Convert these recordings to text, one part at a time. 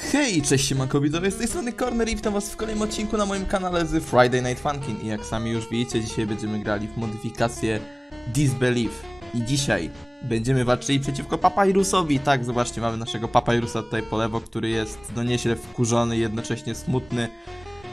Hej, cześć siemanko widzowie, z tej strony Corner i witam was w kolejnym odcinku na moim kanale z Friday Night Funkin' i jak sami już widzicie, dzisiaj będziemy grali w modyfikację Disbelief. I dzisiaj będziemy walczyli przeciwko Papyrusowi, tak, zobaczcie, mamy naszego Papyrusa tutaj po lewo, który jest no nieźle wkurzony, jednocześnie smutny,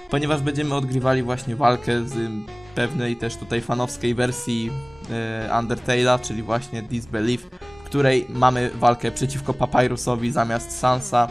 ponieważ będziemy odgrywali właśnie walkę z pewnej też tutaj fanowskiej wersji e, Undertale'a, czyli właśnie Disbelief, w której mamy walkę przeciwko Papyrusowi zamiast Sansa,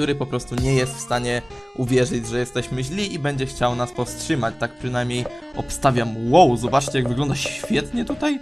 który po prostu nie jest w stanie uwierzyć, że jesteśmy źli i będzie chciał nas powstrzymać. Tak przynajmniej obstawiam. Wow, zobaczcie jak wygląda świetnie tutaj.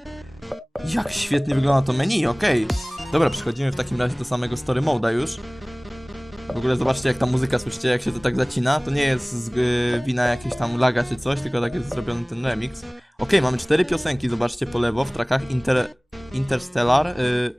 Jak świetnie wygląda to menu, okej. Dobra, przechodzimy w takim razie do samego story moda już. W ogóle zobaczcie jak ta muzyka, słyszycie jak się to tak zacina? To nie jest z, y, wina jakieś tam laga czy coś, tylko tak jest zrobiony ten remix. Okej, mamy cztery piosenki, zobaczcie po lewo w trakach Inter Interstellar, y,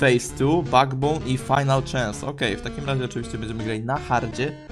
Phase 2, Backbone i Final Chance. Okej, w takim razie oczywiście będziemy grać na hardzie.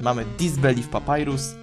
Mamy Disbelief Papyrus.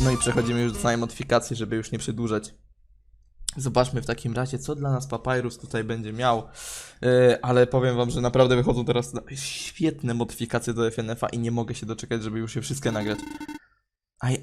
No i przechodzimy już do samej modyfikacji, żeby już nie przedłużać. Zobaczmy w takim razie, co dla nas Papyrus tutaj będzie miał. Yy, ale powiem wam, że naprawdę wychodzą teraz świetne modyfikacje do FNF-a i nie mogę się doczekać, żeby już je wszystkie nagrać. I,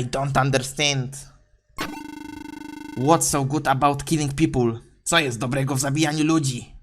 I don't understand. What's so good about killing people? Co jest dobrego w zabijaniu ludzi?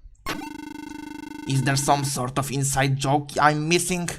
Is there some sort of inside joke I'm missing?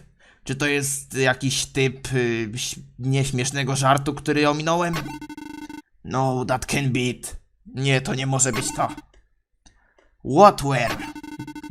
Czy to jest jakiś typ y, nieśmiesznego żartu, który ominąłem? No, that can be it. Nie, to nie może być to. What were?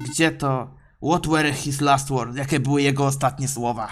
Gdzie to? What were his last words? Jakie były jego ostatnie słowa?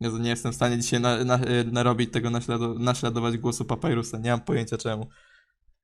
Nie jestem w stanie dzisiaj na, na, y, narobić tego, naślado, naśladować głosu Papyrusa. Nie mam pojęcia czemu.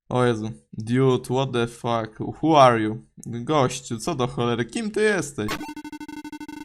O Jezu. Dude, what the fuck? Who are you? Gościu, co do cholery, kim ty jesteś?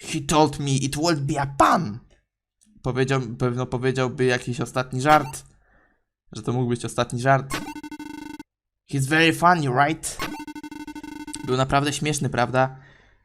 He told me it would be a pun. Powiedział, pewno powiedziałby jakiś ostatni żart. Że to mógł być ostatni żart. He's very funny, right? Był naprawdę śmieszny, prawda?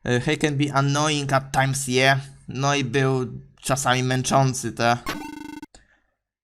E, He can be annoying at times, yeah. No i był czasami męczący, ta.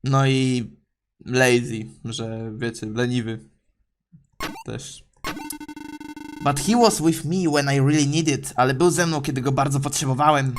No i lazy, że wiecie, leniwy. Też. But he was with me when I really needed, ale był ze mną, kiedy go bardzo potrzebowałem.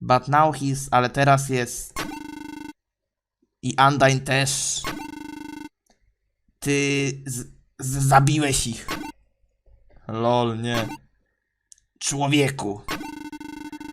But now he's, ale teraz jest. I Undyne też. Ty z, z, zabiłeś ich. Lol, nie. Człowieku.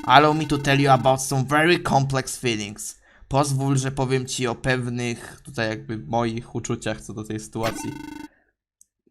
Allow me to tell you about some very complex feelings. Pozwól, że powiem ci o pewnych, tutaj jakby moich uczuciach co do tej sytuacji.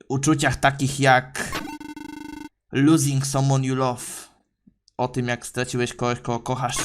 Uczuciach takich jak losing someone you love. O tym jak straciłeś kogoś, kogo kochasz.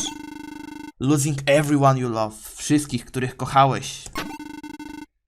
Losing everyone you love. Wszystkich, których kochałeś.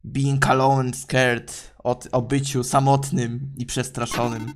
Being alone scared. O, o byciu samotnym i przestraszonym.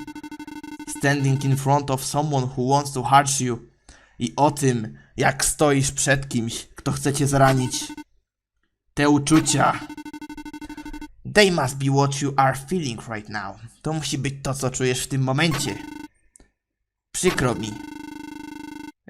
Standing in front of someone who wants to hurt you. I o tym, jak stoisz przed kimś, kto chce cię zranić. Te uczucia. They must be what you are feeling right now. To musi być to, co czujesz w tym momencie. Przykro mi.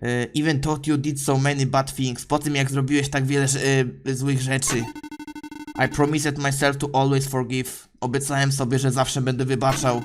E, even though you did so many bad things, po tym jak zrobiłeś tak wiele e, złych rzeczy. I promised myself to always forgive. Obiecałem sobie, że zawsze będę wybaczał.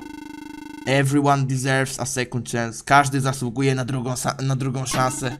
Everyone deserves a second chance. Każdy zasługuje na drugą, na drugą szansę.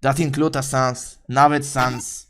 That includes a sans. Nawet sans.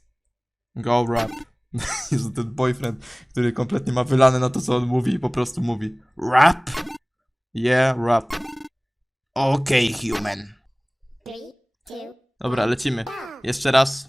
Go rap. Jezu, ten boyfriend, który kompletnie ma wylane na to, co on mówi i po prostu mówi Rap? Yeah, rap. Okej, human. Dobra, lecimy. Jeszcze raz.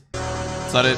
Sorry, y,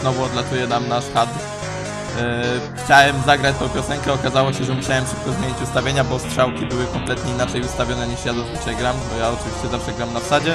znowu odlatuje nam nasz HUD. Y, Chciałem zagrać tą piosenkę, okazało się, że musiałem szybko zmienić ustawienia, bo strzałki były kompletnie inaczej ustawione niż ja zazwyczaj gram, bo ja oczywiście zawsze gram na wsadzie,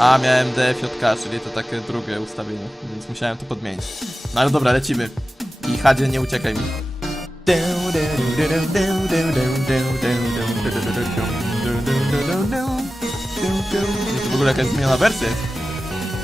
a miałem DFJK, czyli to takie drugie ustawienie, więc musiałem to podmienić. No ale dobra, lecimy. I Hadzie, nie uciekaj mi. To w ogóle jakaś zmieniona wersja jest.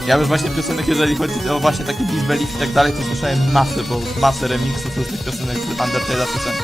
Ja już właśnie piosenek, jeżeli chodzi o właśnie taki Disbelief i tak dalej, to słyszałem masę, bo masę remixów z tych piosenek z Undertale'a słyszałem.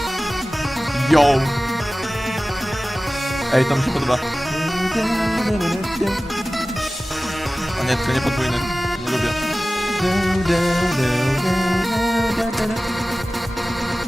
Yo! Ej, to mi się podoba. O nie, to nie podwójny. Nie lubię.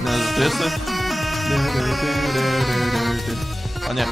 Że tu jest coś? O nie.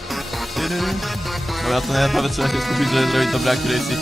Dobra, to naprawdę trzeba się skupić, żeby zrobić dobre accuracy.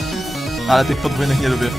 Ale tych podwójnych nie lubię.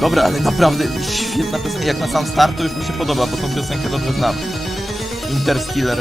Dobra, ale naprawdę świetna piosenka. Jak na sam start to już mi się podoba, bo tą piosenkę dobrze znam. Interstellar.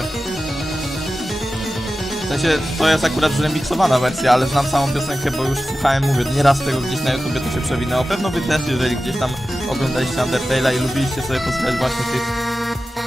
W sensie, to jest akurat zremiksowana wersja, ale znam samą piosenkę, bo już słuchałem, mówię, nieraz tego gdzieś na YouTubie to się przewinęło. Pewno wy też, jeżeli gdzieś tam oglądaliście Undertale'a i lubiliście sobie posłuchać właśnie tych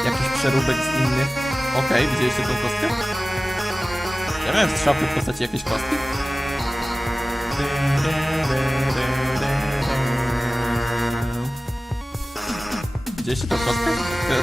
jakichś przeróbek z innych. Okej, widzieliście tą kostkę? Ja miałem strzałkę w postaci jakiejś kostki. Widzieliście tą kostkę?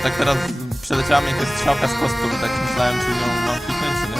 Tak teraz przeleciała mi jakaś strzałka z kostką i tak myślałem, czy ją mam kliknąć,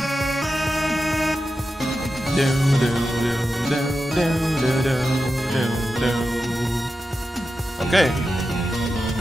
Okej.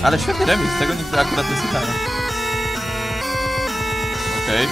Ale świetny remix, tego nigdy akurat nie słuchałem. Okej.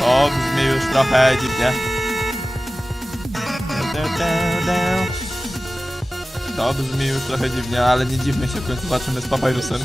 To brzmi już trochę dziwnie. To brzmi już trochę dziwnie, ale nie dziwmy się, w końcu zobaczymy z Papyrusem.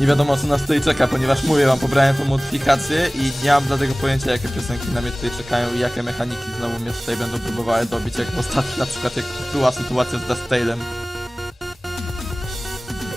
Nie wiadomo co nas tutaj czeka, ponieważ mówię wam, pobrałem tą modyfikację i nie mam dlatego pojęcia jakie piosenki na mnie tutaj czekają i jakie mechaniki znowu mnie tutaj będą próbowały dobić, jak w ostatnim, na przykład jak była sytuacja z Dustale'em.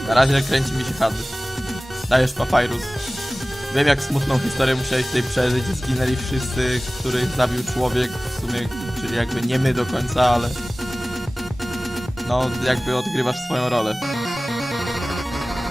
Na razie kręci mi się chady. Dajesz Papyrus. Wiem jak smutną historię musiałeś tutaj przeżyć, zginęli wszyscy, których zabił człowiek, w sumie, czyli jakby nie my do końca, ale... No, jakby odgrywasz swoją rolę.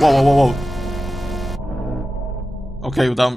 Wow, wow, wow, wow. Okej, udało mi...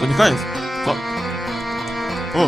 To nie koniec. Co? O!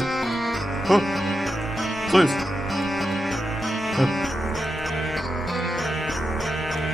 O! Co jest? E.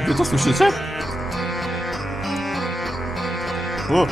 Wy to słyszycie? O!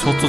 Co to...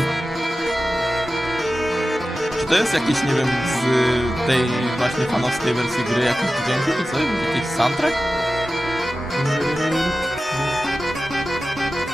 Czy to jest jakiś, nie wiem, z tej właśnie fanowskiej wersji gry jakiś dźwięki, czy coś? Jakiś soundtrack?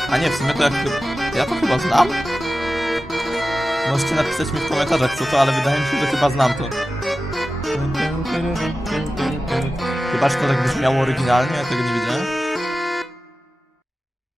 A nie, w sumie to jak... Ja to chyba znam? Możecie napisać mi w komentarzach co to, ale wydaje mi się, że chyba znam to. Chyba, że to tak brzmiało oryginalnie, ja tego nie wiedziałem.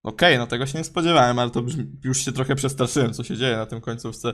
Okej, no tego się nie spodziewałem, ale to brzmi... już się trochę przestraszyłem, co się dzieje na tym końcówce.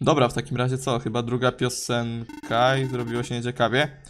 Dobra, w takim razie co? Chyba druga piosenka i zrobiło się nieciekawie.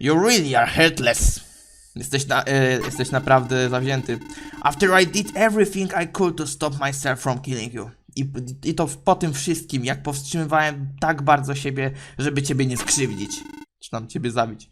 You really are heartless. Jesteś, na, e, jesteś naprawdę zawzięty. After I did everything I could to stop myself from killing you. I, I to po tym wszystkim, jak powstrzymywałem tak bardzo siebie, żeby ciebie nie skrzywdzić. Czy tam ciebie zabić.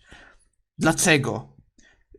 Dlaczego?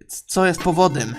Co jest powodem?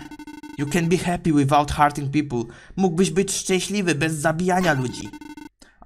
You can be happy without hurting people. Mógłbyś być szczęśliwy bez zabijania ludzi.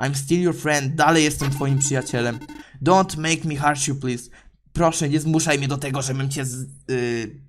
I'm still your friend, dalej jestem twoim przyjacielem. Don't make me hurt you, please. Proszę, nie zmuszaj mnie do tego, żebym cię z... Yy,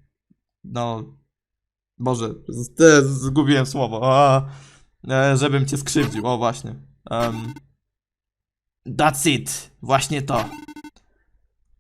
no... Boże, zgubiłem słowo. A, e, żebym cię skrzywdził, o właśnie. Um, that's it. Właśnie to.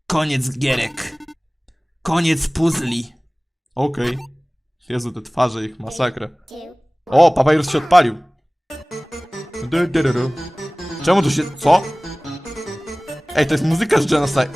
Koniec gierek. Koniec puzli. Okej. Jezu, te twarze ich, masakra. O, papyrus się odpalił. Czemu tu się... co? Ej, to jest muzyka z Genocide.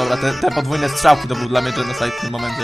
Dobra, te, te podwójne strzałki to był dla mnie Genocide w tym momencie.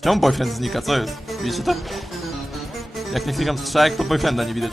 Czemu boyfriend znika? Co jest? Widzicie to? Jak nie klikam strzałek, to boyfrienda nie widać.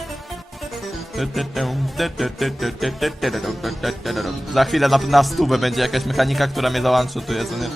Za chwilę na, na stówę będzie jakaś mechanika, która mnie załączutuje, co nie?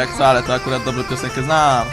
Jak co, ale to akurat dobrze piosenkę znam.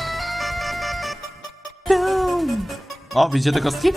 O, widzicie te kostki?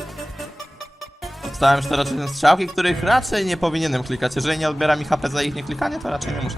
Dostałem już te raczej strzałki, których raczej nie powinienem klikać. Jeżeli nie odbiera mi HP za ich nie klikanie, to raczej nie muszę.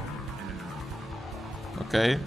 Okej.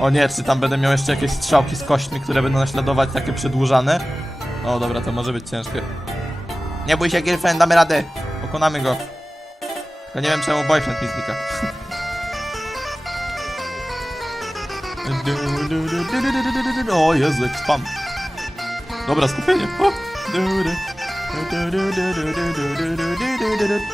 O nie, czy tam będę miał jeszcze jakieś strzałki z kośćmi, które będą naśladować takie przedłużane? O, dobra, to może być ciężkie. Nie bój się, girlfriend, damy radę. Pokonamy go. Tylko nie wiem, czemu boyfriend mi znika. O Jezu, jak spam. Dobra, skupienie. O.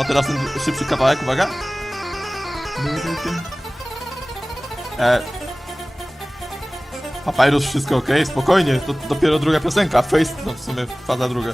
O, teraz ten szybszy kawałek, uwaga. E. Papyrus, wszystko ok? Spokojnie, to, dopiero druga piosenka. Face, no w sumie faza druga.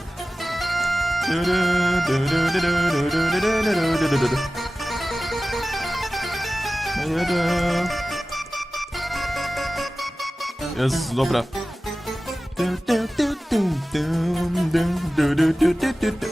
Jest, dobra.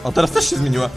O, teraz też się zmieniła.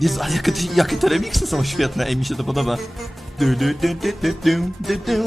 Jezu, ale jakie jakie te remixy są świetne, ej, mi się to podoba.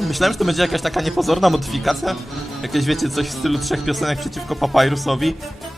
Myślałem, że to będzie jakaś taka niepozorna modyfikacja. Jakieś, wiecie, coś w stylu trzech piosenek przeciwko Papyrusowi.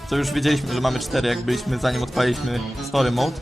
Co już wiedzieliśmy, że mamy cztery, jak byliśmy, zanim odpaliśmy Story Mode.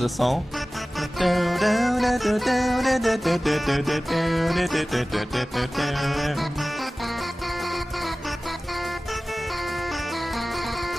Że są.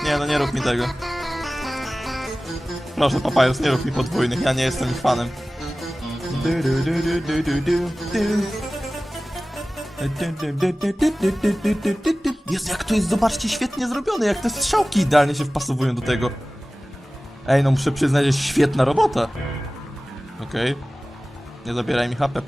Nie, no nie rób mi tego. Proszę, Papyrus, nie rób mi podwójnych, ja nie jestem ich fanem. Jest jak to jest, zobaczcie, świetnie zrobione, jak te strzałki idealnie się wpasowują do tego. Ej, no muszę przyznać, jest świetna robota. Okej. Nie zabieraj mi HP.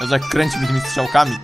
Jest jak kręci mi tymi strzałkami.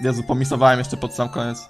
Jezu, pomisowałem jeszcze pod sam koniec.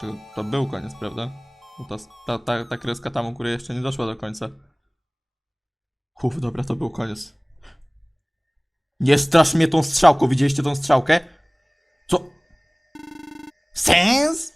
To, to był koniec, prawda? Bo ta, ta, ta, ta kreska tam u góry jeszcze nie doszła do końca. Uf, dobra, to był koniec. Nie strasz mnie tą strzałką, widzieliście tą strzałkę? Sens?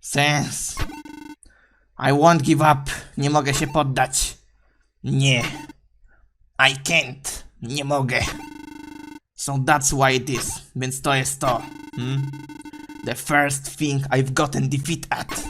Sens. I won't give up. Nie mogę się poddać. Nie. I can't. Nie mogę. So that's why it is. Więc to jest to. Hmm? The first thing I've gotten defeat at.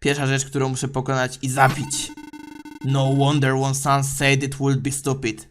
Pierwsza rzecz, którą muszę pokonać i zabić. No wonder when Sans said it would be stupid.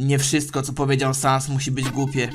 Nie wszystko, co powiedział Sans, musi być głupie.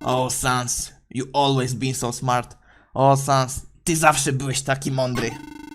Oh, Sans, you always been so smart. O, Sans, ty zawsze byłeś taki mądry.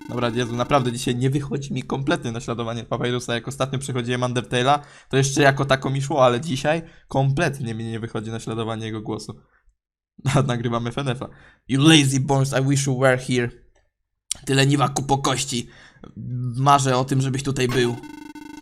Dobra, Jezu, naprawdę dzisiaj nie wychodzi mi kompletnie naśladowanie Papyrusa. Jak ostatnio przechodziłem Undertale'a, to jeszcze jako tako mi szło, ale dzisiaj kompletnie mi nie wychodzi naśladowanie jego głosu. Nagrywamy FNF-a. You lazy bones, I wish you were here. Ty leniwa kupo kości. Marzę o tym, żebyś tutaj był.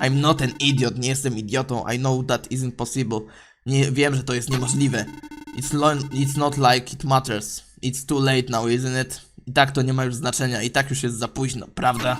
I'm not an idiot, nie jestem idiotą. I know that isn't possible. Nie wiem, że to jest niemożliwe. It's, it's not like it matters. It's too late now, isn't it? I tak to nie ma już znaczenia, i tak już jest za późno, prawda?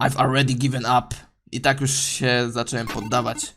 I've already given up. I tak już się zacząłem poddawać.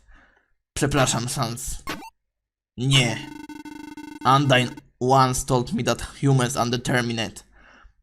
Przepraszam, Sans. Nie. Undyne once told me that humans are determined.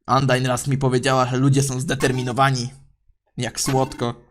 Undyne raz mi powiedziała, że ludzie są zdeterminowani. Jak słodko.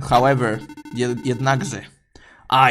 However, je- jednakże.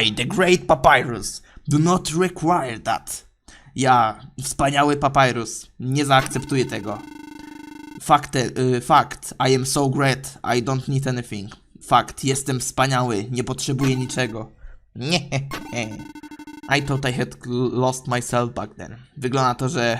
I, the great papyrus, do not require that. Ja, wspaniały papyrus, nie zaakceptuję tego. Fakt, y, fakt, I am so great, I don't need anything. Fakt, jestem wspaniały, nie potrzebuję niczego. Nie, I thought I had lost myself back then. Wygląda to, że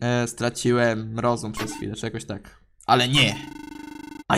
e, straciłem rozum przez chwilę, czy jakoś tak. Ale nie.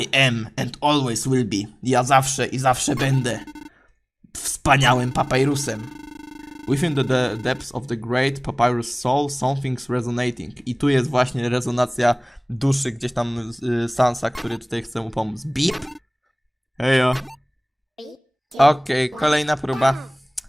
I am and always will be. Ja zawsze i zawsze będę wspaniałym papyrusem. Within the, the depths of the great papyrus soul, something's resonating. I tu jest właśnie rezonacja duszy gdzieś tam y, Sansa, który tutaj chce mu pomóc. Beep? Hejo. Okej, kolejna próba.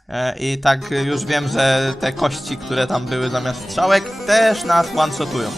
E, I tak już wiem, że te kości, które tam były zamiast strzałek, też nas one-shotują.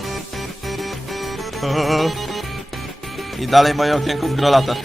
I dalej moje okienko z grolata.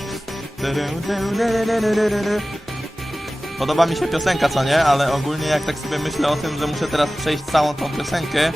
Podoba mi się piosenka, co nie? Ale ogólnie jak tak sobie myślę o tym, że muszę teraz przejść całą tą piosenkę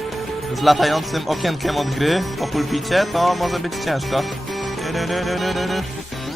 z latającym okienkiem od gry po pulpicie, to może być ciężko.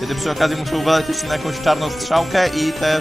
Kiedy przy okazji muszę uważać jeszcze na jakąś czarną strzałkę i te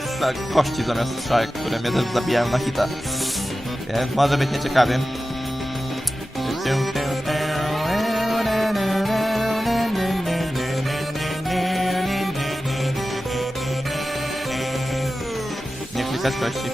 kości zamiast strzałek, które mnie też zabijają na hita. Więc może być nieciekawie. Klikać kości.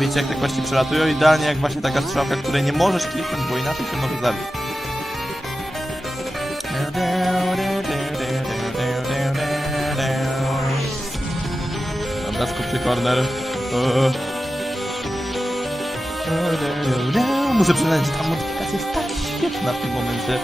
Wiecie jak te kości przelatują? Idealnie jak właśnie taka strzałka, której nie możesz kliknąć, bo inaczej się może zabić. corner. Eee. Muszę przyznać, że ta modyfikacja jest tak świetna w tym momencie.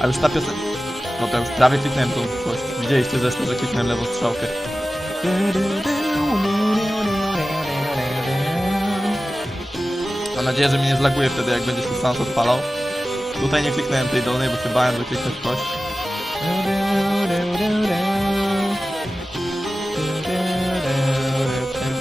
A już ta piosenka... No to już prawie kliknąłem tą kość. Widzieliście zresztą, że kliknąłem lewą strzałkę. Mam nadzieję, że mnie nie zlaguje wtedy, jak będzie się sans odpalał. Tutaj nie kliknąłem tej dolnej, bo się bałem, że kliknę w kość.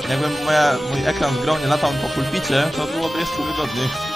Jakbym moja, mój ekran z grą nie latał po pulpicie, to byłoby jeszcze wygodniej.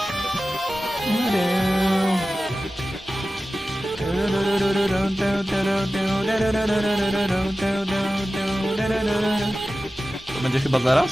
To będzie chyba zaraz?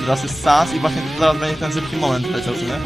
Zaraz jest sans i właśnie zaraz będzie ten szybki moment leciał, czy nie?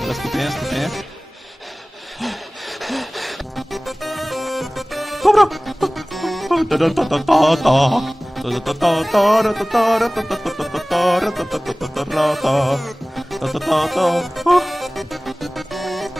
Teraz skupienie, skupienie.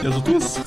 Jezu, tu jest...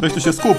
Weź tu się skup!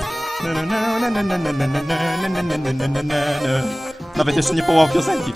Nawet jeszcze nie połowa piosenki.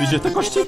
Widzicie te kości?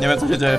Nie wiem co się dzieje.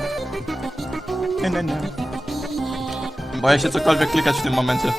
Boję się cokolwiek klikać w tym momencie.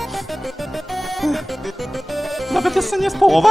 Nawet jeszcze nie jest połowa?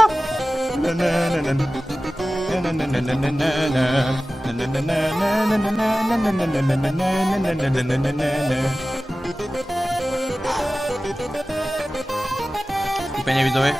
Skupienie widzowie.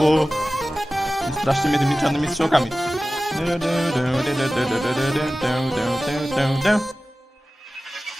O, strasznie mnie tymi czarnymi strzałkami.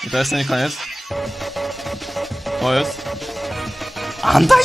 I to jeszcze nie koniec. To jest... Andaj!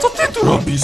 Co ty tu robisz?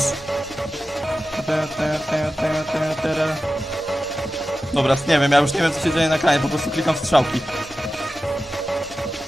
Dobra, nie wiem, ja już nie wiem co się dzieje na ekranie, po prostu klikam strzałki.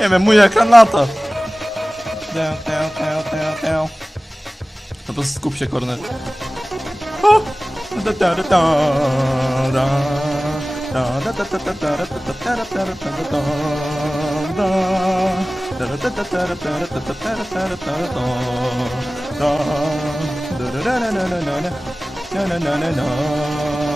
Nie wiem, mój ekran lata. Po prostu skup się, Kornel. O!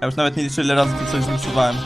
Ja już nawet nie liczę ile razy tu coś zmuszowałem.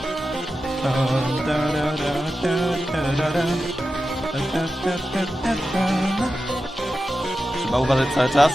Trzeba uważać cały czas.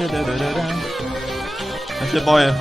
Ja się boję.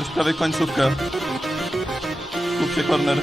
Już prawie końcówka. Skup się, corner.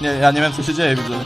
Nie, ja nie wiem co się dzieje, widzę.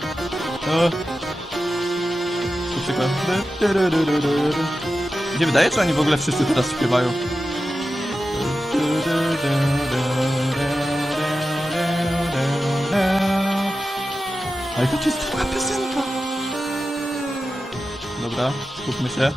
Nie wydaje, czy oni w ogóle wszyscy teraz śpiewają? Ale to jest długa piosenka. Dobra, skupmy się.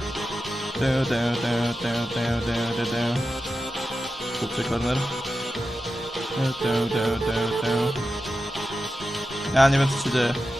Skup się, corner. Ja nie wiem co się dzieje.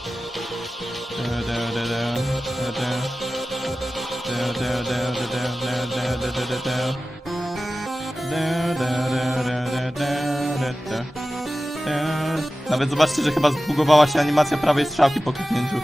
Nawet zobaczcie, że chyba zbugowała się animacja prawej strzałki po kliknięciu.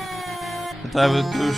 To już...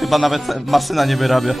Chyba nawet maszyna nie wyrabia.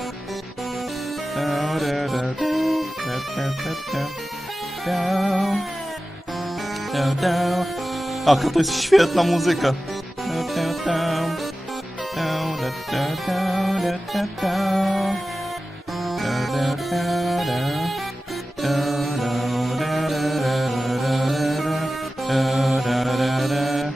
Aka, to jest świetna muzyka.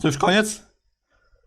To już koniec?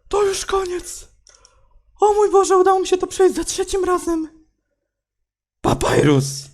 To już koniec! O mój Boże! Udało mi się to przejść za trzecim razem. Papyrus!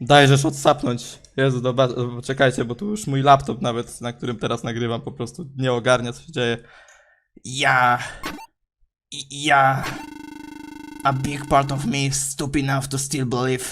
Dajżesz odsapnąć. Jezu, dobra, czekajcie, bo tu już mój laptop nawet, na którym teraz nagrywam, po prostu nie ogarnia, co się dzieje. Ja... Ja... A big part of me is stupid enough to still believe.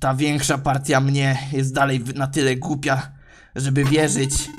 Ta większa partia mnie jest dalej na tyle głupia, żeby wierzyć.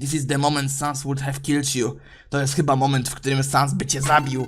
This is the moment Sans would have killed you. To jest chyba moment, w którym Sans by cię zabił.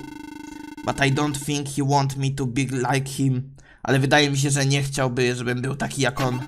But I don't think he want me to be like him. Ale wydaje mi się, że nie chciałby, żebym był taki jak on.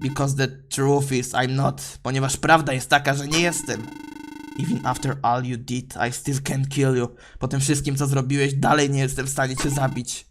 Because the truth is I'm not. Ponieważ prawda jest taka, że nie jestem. Even after all you did, I still can't kill you. Po tym wszystkim, co zrobiłeś, dalej nie jestem w stanie cię zabić.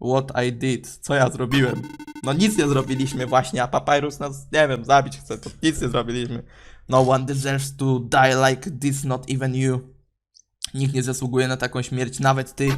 What I did. Co ja zrobiłem? No nic nie zrobiliśmy właśnie, a Papyrus nas, nie wiem, zabić chce, to nic nie zrobiliśmy. No one deserves to die like this, not even you. Nikt nie zasługuje na taką śmierć, nawet ty.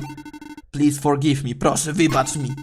Please forgive me, proszę wybacz mi.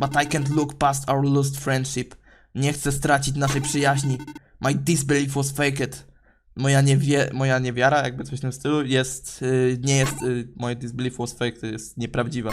But I can't look past our lost friendship. Nie chcę stracić naszej przyjaźni. My disbelief was faked. Moja, niewie, moja niewiara, jakby coś w tym stylu, jest, y, nie jest, y, moje disbelief was faked, jest nieprawdziwa.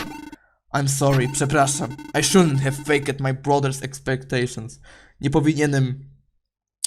I'm sorry, przepraszam. I shouldn't have faked my brother's expectations. Nie powinienem,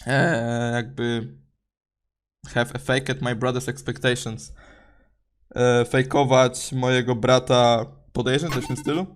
e, jakby, have faked my brother's expectations. E, fejkować mojego brata, podejrzeń, coś w tym stylu?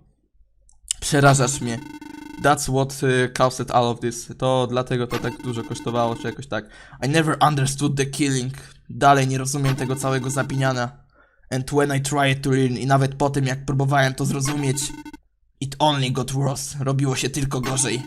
Przerażasz mnie. That's what uh, caused all of this. To dlatego to tak dużo kosztowało, czy jakoś tak. I never understood the killing. Dalej nie rozumiem tego całego zabijania. And when I tried to learn, i nawet po tym jak próbowałem to zrozumieć, it only got worse. Robiło się tylko gorzej.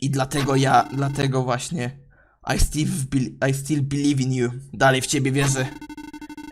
I dlatego ja, dlatego właśnie, I still, I still believe in you. Dalej w ciebie wierzę.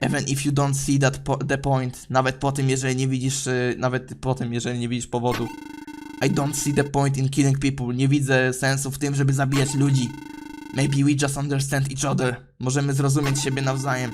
Even if you don't see that po the point, nawet po tym, jeżeli nie widzisz, y, nawet po tym, jeżeli nie widzisz powodu. I don't see the point in killing people. Nie widzę sensu w tym, żeby zabijać ludzi. Maybe we just understand each other. Możemy zrozumieć siebie nawzajem.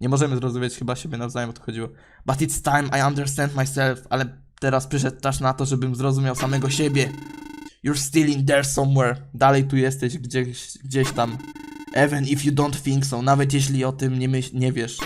Nie możemy zrozumieć chyba siebie nawzajem, o to chodziło. But it's time I understand myself, ale teraz przyszedł czas na to, żebym zrozumiał samego siebie. You're still in there somewhere. Dalej tu jesteś gdzieś, gdzieś tam. Even if you don't think so, nawet jeśli o tym nie, myśl, nie wiesz.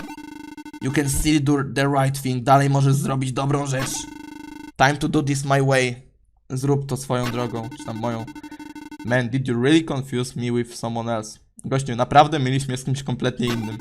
You can still do the right thing. Dalej możesz zrobić dobrą rzecz. Time to do this my way. Zrób to swoją drogą, czy tam moją. Man, did you really confuse me with someone else? Gościu, naprawdę mnie z kimś kompletnie innym.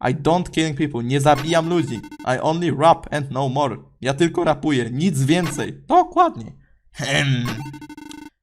I don't killing people, nie zabijam ludzi. I only rap and no more. Ja tylko rapuję, nic więcej. Dokładnie. Hmm.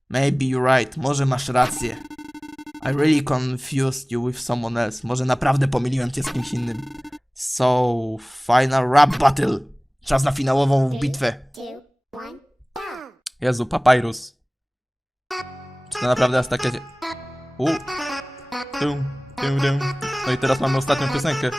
Maybe you're right, może masz rację. I really confused you with someone else. Może naprawdę pomyliłem cię z kimś innym. So, final rap battle. Czas na finałową bitwę. Jezu, papyrus. Czy to naprawdę aż takie... U. Dum, dum, dum. No i teraz mamy ostatnią piosenkę.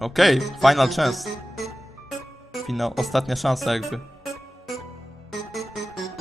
Okej, final chance. Finał, ostatnia szansa jakby.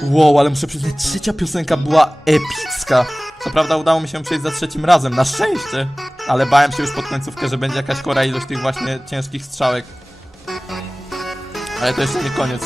Wow, ale muszę przyznać, trzecia piosenka była epicka. Co prawda udało mi się przejść za trzecim razem, na szczęście. Ale bałem się już pod końcówkę, że będzie jakaś chora ilość tych właśnie ciężkich strzałek. Ale to jeszcze nie koniec.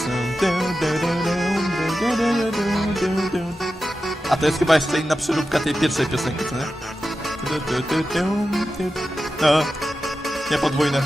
A to jest chyba jeszcze inna przeróbka tej pierwszej piosenki, co nie? No, nie podwójne.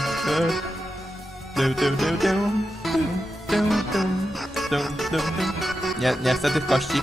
Nie, nie chcę tych kości.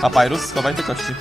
Papyrus, schowaj te kości.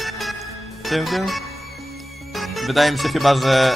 Wydaje mi się chyba, że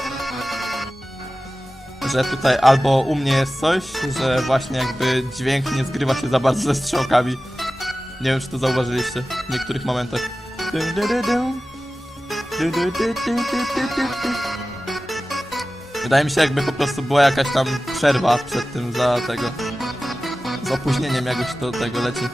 że tutaj albo u mnie jest coś, że właśnie jakby dźwięk nie zgrywa się za bardzo ze strzałkami. Nie wiem, czy to zauważyliście w niektórych momentach. Wydaje mi się, jakby po prostu była jakaś tam przerwa przed tym za tego. Z opóźnieniem jakoś do tego leci.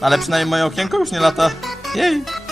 Ale przynajmniej moje okienko już nie lata. Jej!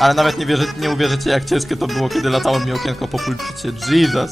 Ale nawet nie, wierzy, nie uwierzycie, jak ciężkie to było, kiedy latało mi okienko po pulpicie. Jesus!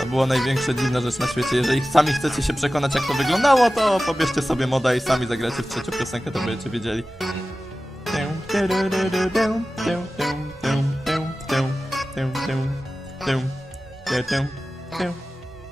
To była największa dziwna rzecz na świecie. Jeżeli sami chcecie się przekonać, jak to wyglądało, to pobierzcie sobie moda i sami zagracie w trzecią piosenkę, to będziecie wiedzieli.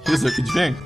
Jezu, jaki dźwięk.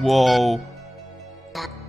Wow.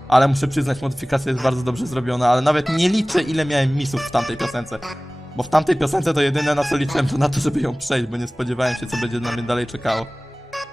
Ale muszę przyznać, modyfikacja jest bardzo dobrze zrobiona, ale nawet nie liczę ile miałem misów w tamtej piosence. Bo w tamtej piosence to jedyne na co liczyłem to na to, żeby ją przejść, bo nie spodziewałem się co będzie na mnie dalej czekało.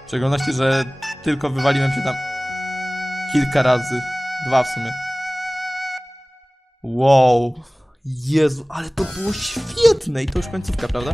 W szczególności, że tylko wywaliłem się tam kilka razy. Dwa w sumie. Wow. Jezu, ale to było świetne i to już końcówka, prawda?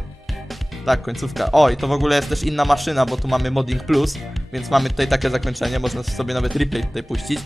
Tak, końcówka. O, i to w ogóle jest też inna maszyna, bo tu mamy Modding Plus, więc mamy tutaj takie zakończenie, można sobie nawet replay tutaj puścić.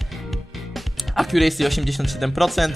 Accuracy 87%,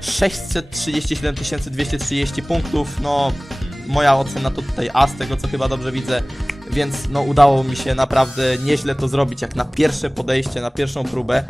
637 230 punktów, no moja ocena to tutaj A z tego co chyba dobrze widzę, więc no udało mi się naprawdę nieźle to zrobić jak na pierwsze podejście, na pierwszą próbę.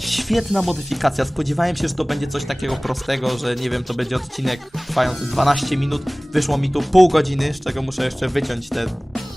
Świetna modyfikacja. Spodziewałem się, że to będzie coś takiego prostego, że nie wiem, to będzie odcinek trwający 12 minut. Wyszło mi tu pół godziny, z czego muszę jeszcze wyciąć te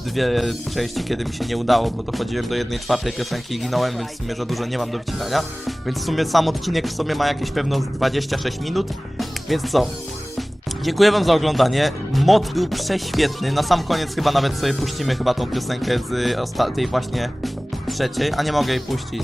dwie części, kiedy mi się nie udało, bo dochodziłem do jednej czwartej piosenki i ginąłem, więc w sumie za dużo nie mam do wycinania. Więc w sumie sam odcinek w sobie ma jakieś pewno z 26 minut. Więc co? Dziękuję wam za oglądanie. Mod był prześwietny. Na sam koniec chyba nawet sobie puścimy chyba tą piosenkę z osta- tej właśnie trzeciej, a nie mogę jej puścić.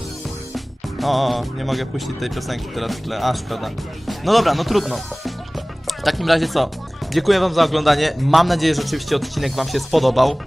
O, nie mogę puścić tej piosenki teraz w tle, a szkoda. No dobra, no trudno. W takim razie co? Dziękuję wam za oglądanie. Mam nadzieję, że oczywiście odcinek wam się spodobał.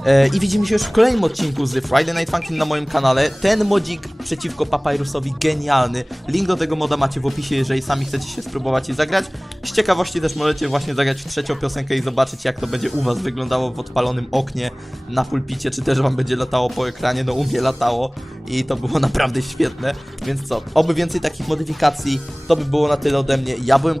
E, I widzimy się już w kolejnym odcinku z Friday Night Funkin' na moim kanale. Ten modzik przeciwko Papyrusowi genialny. Link do tego moda macie w opisie, jeżeli sami chcecie się spróbować i zagrać. Z ciekawości też możecie właśnie zagrać w trzecią piosenkę i zobaczyć jak to będzie u was wyglądało w odpalonym oknie na pulpicie, czy też wam będzie latało po ekranie. No u mnie latało i to było naprawdę świetne. Więc co, oby więcej takich modyfikacji. To by było na tyle ode mnie. Ja byłem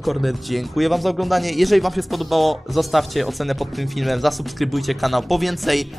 Corner, dziękuję wam za oglądanie. Jeżeli wam się spodobało, zostawcie ocenę pod tym filmem, zasubskrybujcie kanał po więcej.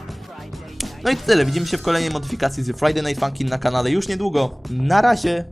No i tyle, widzimy się w kolejnej modyfikacji z Friday Night Funkin' na kanale już niedługo. Na razie!